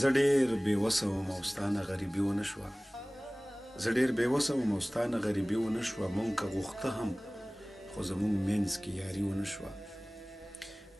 زه ډیر بی وسه وم او ستا نه غریبی ونه شوه زه ډیر بی وسه وم او ستا نه غریبی ونه شوه مونږ که غوښته هم خو زمونږ مینځ کی یاری ونه شوه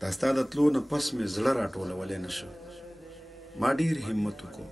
دا ستا د تلو نه پس مې زړه راټولولی نه شو. ما ډېر همت وکړو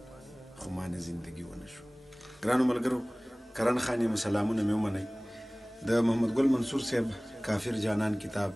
خو مانه زندګي ونه شو. ګرانو ملګرو کرن خان یم سلامونه مې ومنئ. د محمد ګل منصور صاحب کافر جانان کتاب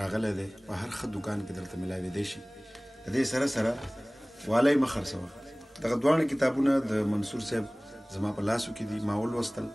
راغلی دی په هر ښه دوکان کې درته ملاوېدی شي. د دې سره سره والۍ مه خرڅوه. دغه دواړه کتابونه د منصور صاحب زما په لاسو کې دي ما ولوستل.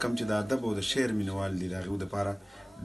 کوم چې د ادب او د شعر مینوال دي د هغوی لپاره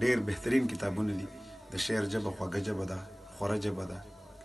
ډېر بهترین کتابونه دي. د شعر ژبه خوږه ژبه ده، خوره ژبه ده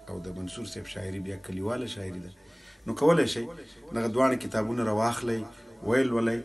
او د منصور صاحب شاعري بیا کلیواله شاعري ده. نو کولای شئ دغه دواړه کتابونه راواخلئ، ویې لولئ،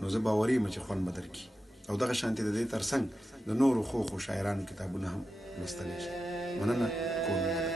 نو زه باوري یم چې خوند به درکړي او دغه شانتې د دې ترڅنګ د نورو ښو ښو شاعرانو کتابونه هم لوستلی شئ. مننه، کور مو ودان.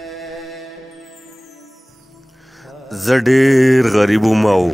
زه ډیر غریب وم او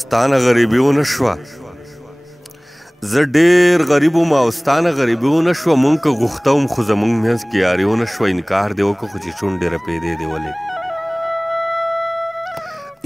ستانه غریبي ونه شوه زه ډیر غریب وم او ستانه غریبي ونه شوه مونږ که غوښته وم خو زمونږ منځ کې یاري ونه شوه انکار دې وکړه خو چې شونډې رپېدې دې ولې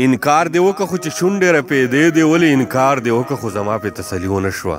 انکار دې وکړه خو چې شونډې رپېدې دې ولې انکار دې وکړه خو زما پې تسلي ونه شوه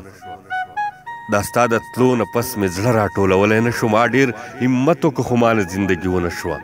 دا ستا د تلو نه پس مې زړه راټولولی نه شو ما ډېر همت وکړ خو مانه زندګي ونه شوه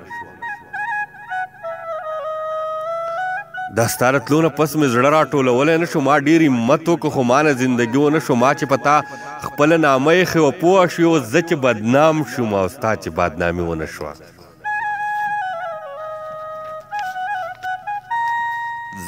دا ستاره تلونه پس مې زړه راټولولی نه شو ما ډېر همت وکړ خو ما نه زندګي ونه شو ما چې په تا خپله نامه ایښې وه پوه شوې اوس زه چې بدنام شوم او ستا چې بدنامي ونه شوه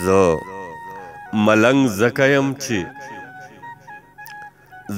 زه ملنګ زکه يم چې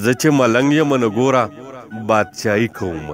زه چې ملنګ يم نه ګوره بادشاہي کوم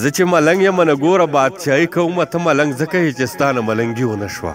زه چې ملنګ يم نه ګوره بادشاہي کوم ته ملنګ زکه چې ستانه ملنګي و نه شو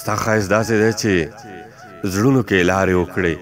ستا خایز داسې دی چې زړونو کې لارې وکړي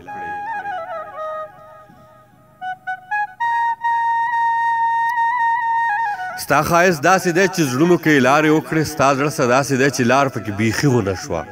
ستا خایس داسې دی چې زړونو کې لارې وکړې ستا زړه څه داسې دی چې لار پکې بیخي ونه شوه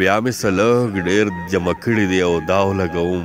بیا مې څه لږ ډېر جمع کړي دی او دا ولګوم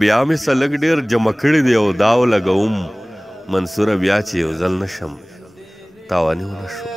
بیا مې څه لږ ډېر جمع کړي دی او دا ولګوم منصوره بیا چې یو ځل نه شم تاواني ونه شو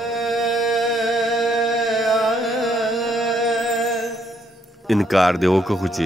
انکار دې وکړ خو چې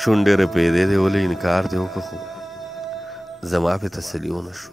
شونډې رپېدې دې ولې انکار دې وکړ خو زما پې تسلي ونه شو